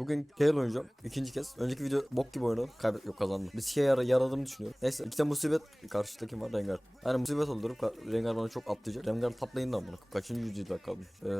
Bugün Kayle oynayacağım. İkinci kez. Önceki video bok gibi oynadım. Kaybet yok kazandım. Bir şeye yara yaradığımı düşünüyorum. Neyse iki tane musibet. Karşıda kim var? Rengar. Yani musibet oldurup Rengar bana çok atlayacak. Rengar taplayın da bunu. Kaçıncı yüzyılda kaldım. Eee...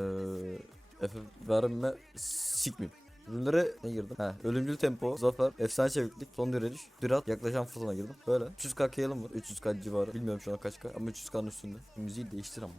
Efe verme sikmeyeyim. Ürünlere ne girdim? He, ölümcül tempo, zafer, efsane çeviklik, son direniş, dürat, yaklaşan fırtına girdim. Böyle. 300k Kale'ım var. 300k civarı. Bilmiyorum şu an kaç k ama 300k'nın üstünde. Müziği değiştir ama.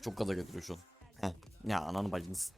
Çok gaza getiriyor şu an. Heh. Ya ananı bacınız.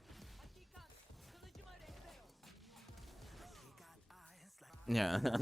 Ya.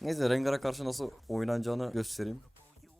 Neyse Rengar'a karşı nasıl oynanacağını göstereyim.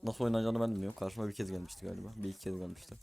Nasıl oynanacağını ben bilmiyorum. Karşıma bir kez gelmişti galiba. Bir iki kez gelmişti.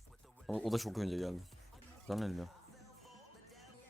Ama o da çok önce geldi. Zannediyorum.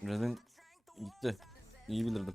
Red'in gitti. İyi bilirdim.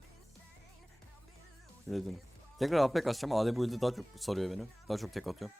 Red'in. Tekrar AP kasacağım. AD build'i daha çok sarıyor beni. Daha çok tek atıyor.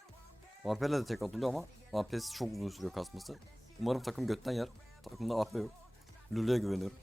AP ile de tek atılıyor ama AP'si çok uzun sürüyor kasması. Umarım takım götten yer. Takımda AP yok. Lulu'ya güveniyorum.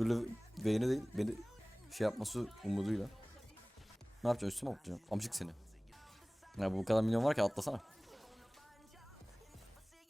Lulu Vayne'e değil beni şey yapması umuduyla. Ne yapacaksın üstüme mi atlayacaksın? Amcık seni. Ya bu kadar milyon var ki atlasana.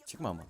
Çıkma ama.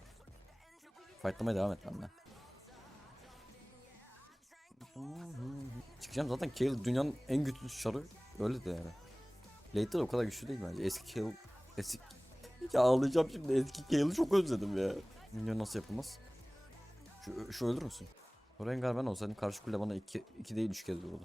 Fightlamaya devam et benimle. Çıkacağım zaten Kayle dünyanın en güçlü şarı öyle de yani. Late'de de o kadar güçlü değil bence. Eski Kayle eski ya ağlayacağım şimdi eski Kale'ı çok özledim ya. Milyon nasıl yapılmaz? Şu, şu öldür müsün? O Rengar ben olsaydım karşı kule bana iki, iki değil üç kez vurdu.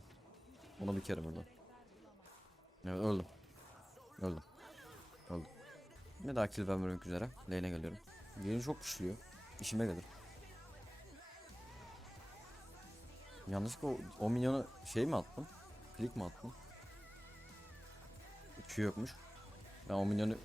Ona bir kere vurdu. Evet öldüm. Öldüm. Öldüm. Ne daha kill vermemek üzere. Lane'e geliyorum. Lane çok güçlüyor. İşime gelir. Yanlışlıkla o, o milyonu şey mi attım? Klik mi attım? Q yokmuş. Ben o milyonu...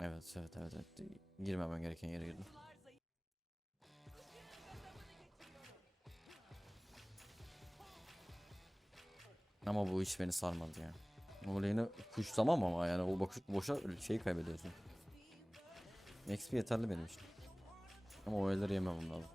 Evet evet evet evet. Girmemem gereken yere girdim. Ama bu hiç beni sarmadı ya. O lane'i pushlamam ama yani o boş, boşa şey kaybediyorsun. XP yeterli benim için. Ama o elleri yemem lazım.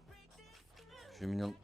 Şu minyon...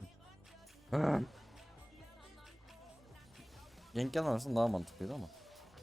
Gank gelmemesin daha mantıklıydı ama.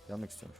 Gelmek istiyorum.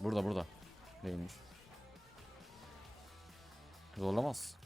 Burada burada. Neymiş? Zorlamaz.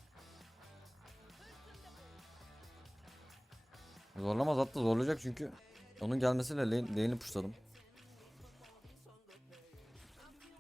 Zorlamaz hatta zorlayacak çünkü onun gelmesiyle lane, lane'i pushladım.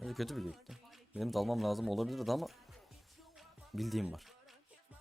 Öyle kötü bir gankti. Benim dalmam lazım olabilirdi ama bildiğim var.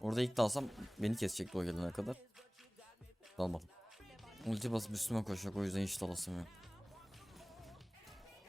Orada ilk dalsam beni kesecekti o gelene kadar. Dalmadım. Ulti basıp üstüme koşacak o yüzden hiç dalasım yok.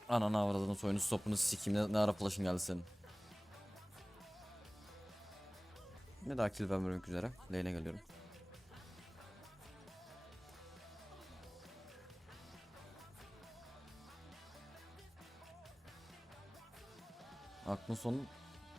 Ananı avradını soyunu stopunu sikeyim ne, ne ara flash'ın geldi senin. Ne daha kill vermemek üzere. Lane'e geliyorum. Aklın sonu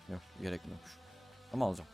yok gerek yokmuş. Ama alacağım.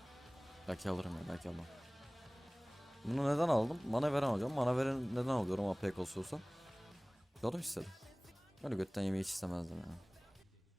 Belki alırım ya belki almam. Bunu neden aldım? Mana veren alacağım. Mana veren neden alıyorum APK olsa Canım istedim. Öyle götten yemeği hiç istemezdim ya.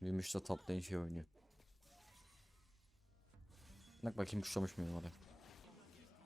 Büyümüş de lane şey oynuyor. Bak bakayım kuşlamış mıyım oraya.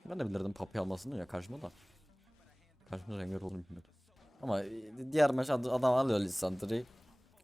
Ben de bilirdim papi almasını ya karşıma da. Karşımda Rengar olduğunu bilmiyordum. Ama diğer maç ad- adam alıyor Lissandra'yı.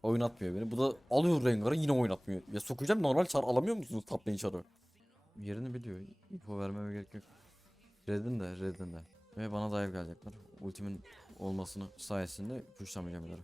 Oynatmıyor beni. Bu da alıyor Rengar'ı yine oynatmıyor. Ya sokacağım normal çar alamıyor musunuz top lane çarı? Yerini biliyor. Info vermeme gerek yok. Red'in de Red'in de. Ve bana dive gelecekler. Ultimin olmasını sayesinde pushlamayacağım ileri.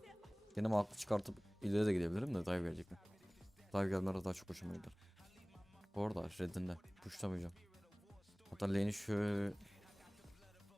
Kendimi haklı çıkartıp ileri de gidebilirim de dive gelecekler. Dive gelmeleri daha çok hoşuma gider. Orada Red'in de pushlamayacağım. Hatta lane'i şöyle...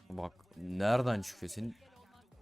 Bak nereden çıkıyor senin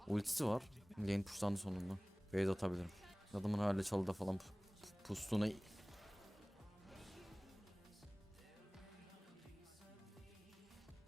ultisi var. Lane pushlandı sonunda. Base atabilirim. Adamın hala çalıda falan pu- pu- pustuğuna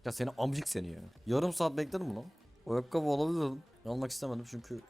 Ya seni amcık seni ya. Yarım saat bekledim bunu. O ayakkabı alabilirdim. Almak istemedim çünkü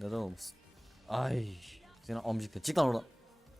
neden olmasın? Ay seni amcık de. Çık lan oradan.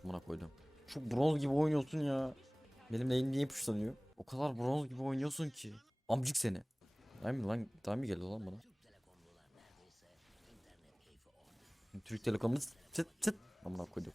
Buna koydum. Çok bronz gibi oynuyorsun ya. Benim neyim niye puşlanıyor? O kadar bronz gibi oynuyorsun ki. Amcık seni. Mı lan? Mı geliyor lan bana? Türk Telekom'un çıt çıt. Amına koydum.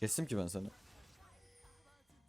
Kestim ki ben seni.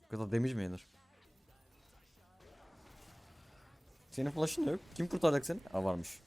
Bu kadar damage mi yenir? Senin flash'ın yok. Kim kurtaracak seni? Aa varmış.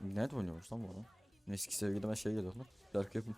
Ignite oynuyormuş lan bu adam. Eski sevgilime şey geliyor lan. Şarkı yapın.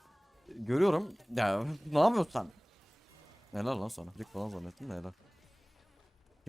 Görüyorum. Ya ne yapıyorsun sen? Helal lan sana. Dik falan zannettim de helal.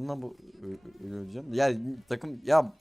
Lan bu öleceğim? Ya takım ya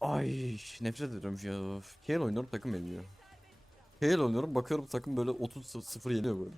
Ay nefret ediyorum ya. Kale oynuyorum takım yeniliyor. Kale oynuyorum bakıyorum takım böyle 30-0 yeniyor böyle.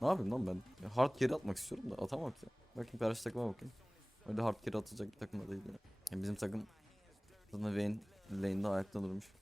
Ne yapayım lan ben? Hard carry atmak istiyorum da atamam ki. Bakayım karşı takıma bakayım. Öyle hard carry atacak bir takım da değil ya. Ya bizim takım zaten Vayne lane'de ayakta durmuş.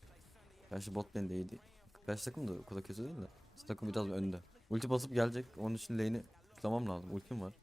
Karşı bot lane de iyiydi. Karşı takım da o kötü değil de. Takım biraz önde. Ulti basıp gelecek. Onun için lane'i tutmam lazım. Ultim var.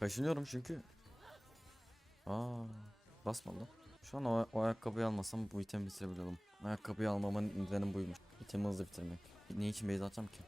Kaşınıyorum çünkü. Aa, basma lan. Şu an o, o ayakkabıyı almasam bu itemi bitirebiliyordum. Ayakkabıyı almamın nedeni buymuş. İtemi hızlı bitirmek. Niye için base atacağım ki?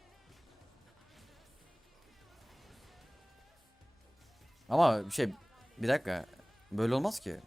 Ama bir şey bir dakika böyle olmaz ki.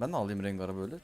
Ben de alayım Rengar'ı böyle.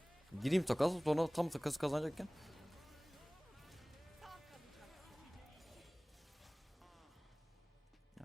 Gireyim takas sonra tam takası kazanacakken.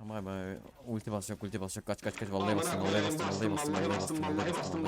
Ama bay ulti basacak ulti basacak kaç kaç kaç vallahi bastım vallahi bastım vallahi bastım vallahi bastım vallahi bastım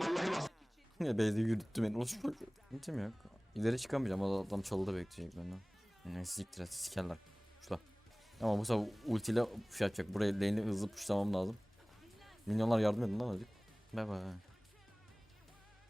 vallahi bastım. Ya Beyzi yürüttü beni. Uç Ultim yok. İleri çıkamayacağım. Adam çalıda bekleyecek benden. Neyse siktir et sikerler. Şula. Ama bu sefer ultiyle push atacak. Buraya lane'i hızlı pushlamam lazım. Minyonlar yardım edin lan azıcık. Bay bay.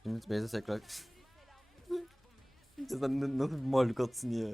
Şimdi Beyze tekrar. sen ne- nasıl bir mahlukatsın ya.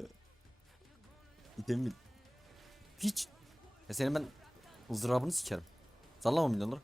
İtemi bit. Hiç. Ya senin ben ızdırabını sikerim. Sallama milyonları.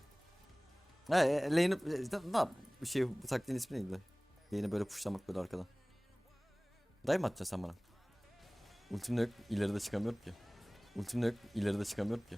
He, e, lane'i e, ne yap? Şey bu taktiğin ismi neydi? Lane'i böyle pushlamak böyle arkadan. Dayı mı atacaksın sen bana? Ultim de yok, ileride çıkamıyorum ki. Ultim de yok, ileride çıkamıyorum ki.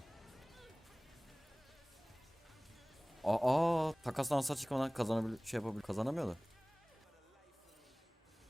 Aa, takastan hasar çıkmadan kazanabilir, şey yapabilir, kazanamıyor da.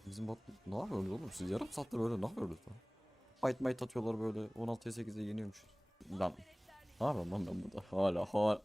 Bizim bot ne yapıyorsunuz oğlum siz yarım saatte böyle ne yapıyorsunuz lan? Fight might atıyorlar böyle 16'ya 8'de yeniyormuşuz. Lan ne yapıyorum lan ben burada hala hala.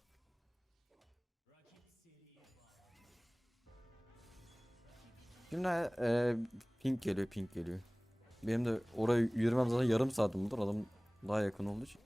Şimdi e, pink geliyor pink geliyor. Benim de oraya yürümem zaten yarım saatim olur adam daha yakın olduğu için.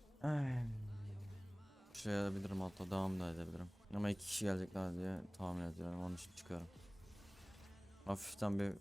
Şey edebilirim hatta devam da edebilirim. Ama iki kişi gelecekler diye tahmin ediyorum onun için çıkıyorum. Hafiften bir,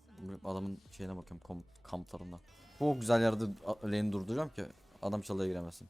adamın şeyine bakıyorum kamplarına. Bu güzel yerde lane durduracağım ki adam çalıya giremesin.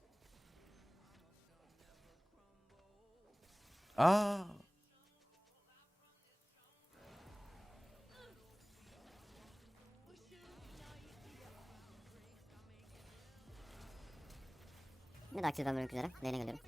Aa! De aktif ben bölüm üzere. Lane'e geliyorum.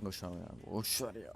Boş ver ya. Boş ver ya.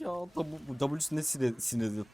Ya W, W'si ne sinir, sinir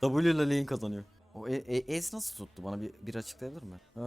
W ile lane kazanıyor. O e, e, E'si nasıl tuttu? Bana bir, bir açıklayabilir mi? Ee,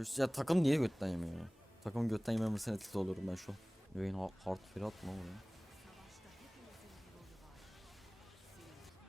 03. Ya takım niye götten yemiyor ya? Takımın götten yememesine etkili oluyorum ben şu an. Yayın ha- hard free atma oraya.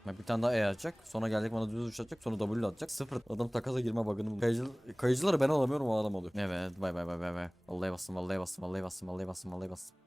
Bak bir tane daha E atacak. Sonra gelecek bana düz uç. Sonra W atacak. Sıfır. Adam takasa girme bug'ını buldu. Kayıcı, kayıcıları ben alamıyorum o adam alıyor. Evet. Bay bay bay bay bay. Vallahi bastım vallahi bastım vallahi bastım vallahi bastım vallahi bastım.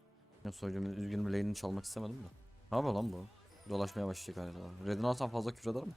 Ya sonucu üzgünüm lane'ini çalmak istemedim de. Ne yapıyor lan bu? Dolaşmaya başlayacak hala. Red'ini alsam fazla küfür eder mi?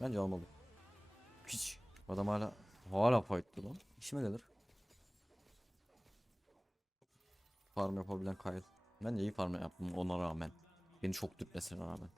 Bence almalı. Hiç. Adam hala hala fight'lı lan. İşime gelir. Farm yapabilen Kyle. Ben de iyi farm yaptım ona rağmen. Beni çok dürtmesine rağmen.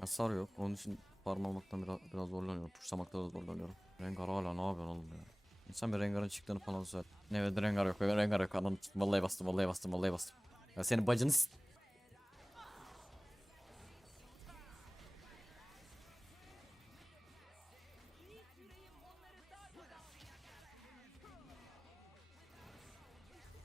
Hasar yok. Onun için farm almaktan biraz, biraz zorlanıyorum. Pushlamakta da zorlanıyorum. Rengar hala ne yapıyorsun oğlum ya? İnsan bir Rengar'ın çıktığını falan söyle. Evet Rengar yok. Rengar yok. Ananı s- vallahi bastım. Vallahi bastım. Vallahi bastım. Ya senin bacını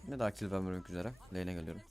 Ne daha kill vermemek üzere. Lane'e geliyorum.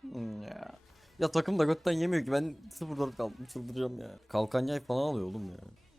Hmm, ya. Ya takım da götten yemiyor ki ben 0-4 kaldım çıldıracağım ya. Kalkan yay falan alıyor oğlum ya.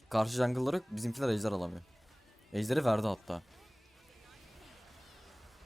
Karşı jungle'ları bizimkiler ejder alamıyor. Ejderi verdi hatta.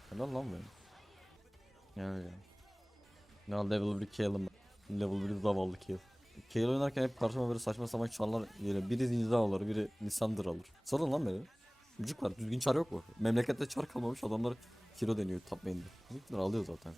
Helal lan benim. Yani ya. Ne level 1 Kale'ım. Level 1 zavallı Kale. Kale oynarken hep karşıma böyle saçma sapan çarlar geliyor. Biri Zinza alır, biri Lisandr alır. Salın lan beni. Müzik var, düzgün çar yok mu? Memlekette çar kalmamış adamlar hero deniyor top main'de. Bizimkiler alıyor zaten.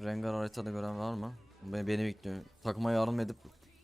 Rengar haritada gören var mı? Beni, beni bekliyor. Takıma yardım edip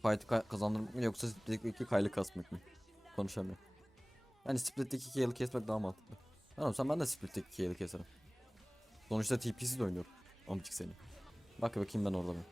fight'ı ka- kazandırmak mı yoksa Split'teki kaylı kasmak mı? Konuşamıyorum. Yani Split'teki kaylı kesmek daha mantıklı. Tamam sen ben de split'teki key'i keserim. Sonuçta TP'siz oynuyorum. Amcık seni. Bak bakayım ben orada mıyım.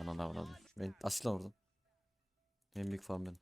Ana ne var Ben aç lan oradan. En büyük farm benim.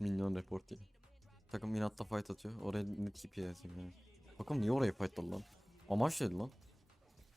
Minyon report diye. Takım inatla fight atıyor. Oraya ne TP yazayım yani. Bakın niye oraya fight lan? Amaç neydi lan?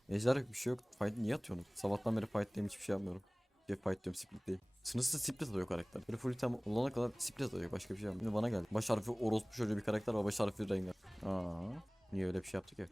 Ejder bir şey yok. Fight niye atıyorsunuz? Sabahtan beri fight'tayım hiçbir şey yapmıyorum. Bir fight diyorum split değil. Sınırsız split atıyor karakter. Böyle full item olana kadar split atıyor başka bir şey yapmıyor. Şimdi bana geldi. Baş harfi orospu çocuğu bir karakter var baş harfi Rengar. Aa, niye öyle bir şey yaptık ya?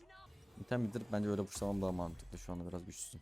İtem bitirip bence öyle pushlamam daha mantıklı şu anda biraz güçsüzüm.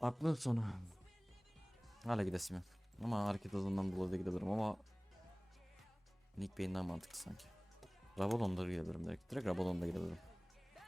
Aklın sonu. Hala gidesim yok. Ama hareket hızından dolayı da gidebilirim ama Nick daha mantıklı sanki. Rabadon'da gidebilirim direkt. Direkt Rabadon'da gidebilirim.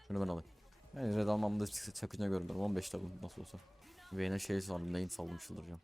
Şunu ben alayım. Yani red almamda sakınca görmüyorum. 15 level nasıl olsa. Vayne'e şey sandım. Lane saldım çıldıracağım.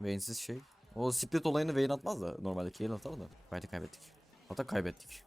Vayne'siz şey. O split olayını Vayne atmaz da normalde Kayle atar da. Fight'ı kaybettik. Hatta kaybettik.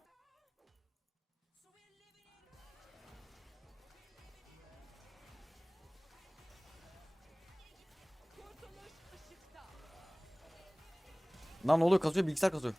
Lan ne oluyor kasıyor bilgisayar kasıyor.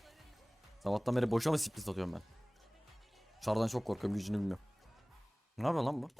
Sabahtan beri boşa mı split atıyorum ben? Çardan çok korkuyorum gücünü bilmiyorum. Ne yapıyor lan bu?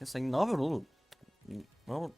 Ya sen ne yapıyorsun oğlum? Ne yapıyorsun?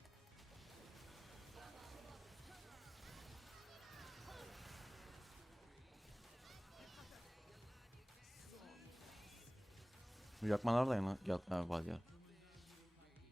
Bu yakma nerede lan? Gel, var ya.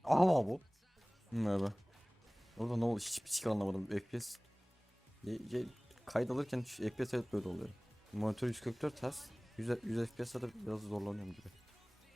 Aa bu. Merhaba. Orada ne oldu? Hiçbir şey anlamadım. FPS. Ye, ye, kayıt alırken FPS evet böyle oluyor. Monitör 144 Hz. 100, 100 FPS'de de biraz zorlanıyorum gibi.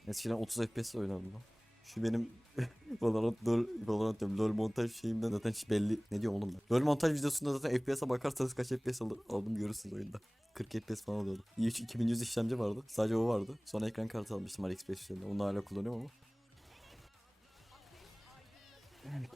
Eskiden 30 FPS oynadım lan. Şu benim Valorant LoL Valorant diyorum LoL montaj şeyimden zaten hiç belli. Ne diyorum oğlum ben? LoL montaj videosunda zaten FPS'e bakarsanız kaç FPS al- aldım görürsünüz oyunda. 40 FPS falan alıyordum. i3 2100 işlemci vardı. Sadece o vardı. Sonra ekran kartı almıştım RX 550. Onu hala kullanıyorum ama.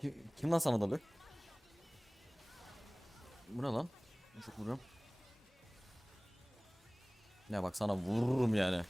Kim, kim lan sana dalıyor? Bu ne lan? Çok vuruyorum. Ne bak sana vururum yani.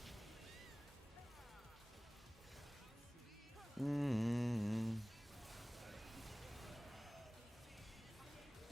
Hmm.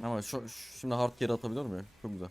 Ama şu, şimdi hard geri atabiliyor muyum? Çok güzel.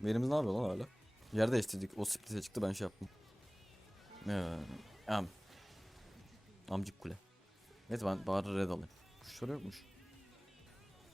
Verimiz ne yapıyor lan hala? Yer değiştirdik. O split'e çıktı ben şey yaptım. Ee, am. Amcık kule. Neyse ben bari red alayım. Kuşları yokmuş.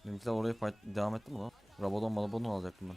Benimkiler oraya fight devam etti mi lan? Rabadon malabonu alacaktım ben.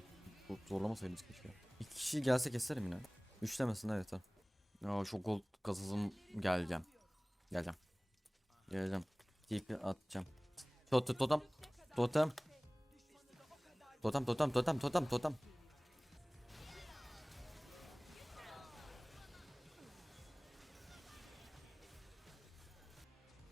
Bu zorlamasaydınız keşke. İki kişi gelse keserim yine. Üçlemesin evet ha. Ya çok gold kasasım geleceğim. Geleceğim. Geleceğim. TP atacağım. Tot totem. Totem. Totem totem totem totem totem.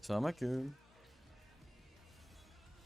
Selamünaleyküm.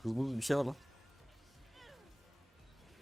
Kızımız bir şey var lan.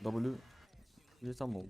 W bir tam oldu?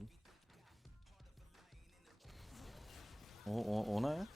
O o o ne ya?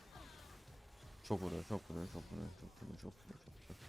Çok vuruyor, çok vuruyor, çok vuruyor, çok vuruyor, çok vuruyor, çok vuruyor.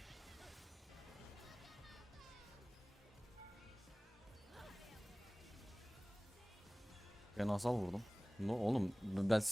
Ben asal vurdum. Ne oğlum ben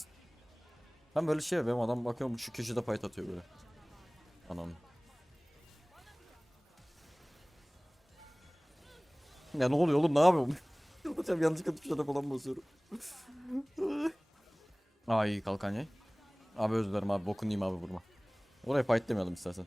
ben böyle şey benim adam bakıyorum şu köşede payt atıyor böyle. Anam. Ya ne oluyor oğlum ne yapıyorum? Hocam yanlışlıkla tuşlara falan basıyorum. Ay kalkan yay. Abi özür dilerim abi bokun yiyeyim abi vurma. Oraya fight demeyelim istersen.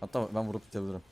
Hatta ben vurup bitebilirim.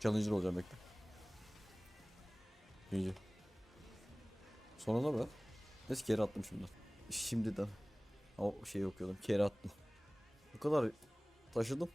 Challenger olacağım bekle. İyice. Sonunda be. Neyse kere attım şimdi. Şimdiden. O şeyi okuyordum. Kere attım. Bu kadar taşıdım.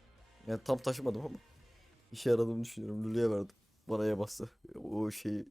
Yani tam taşımadım ama. İşe yaradığını düşünüyorum. Lulu'ya verdim. Bana bastı. O şeyi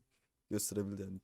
gösterebildi yani.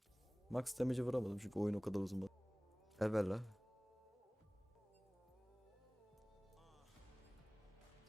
Max damage'e vuramadım çünkü oyun o kadar uzun. Evvela.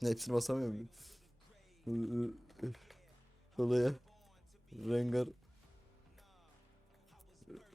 Hepsini basamıyor muyum? Olaya. Rengar.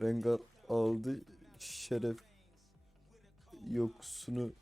Rengar aldı şeref yoksunu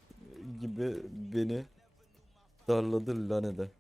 gibi beni darladı lanede.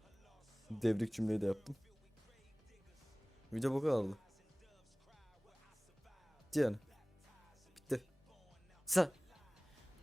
Devrik cümleyi de yaptım. Video kadardı. Bitti yani. Bitti. Sen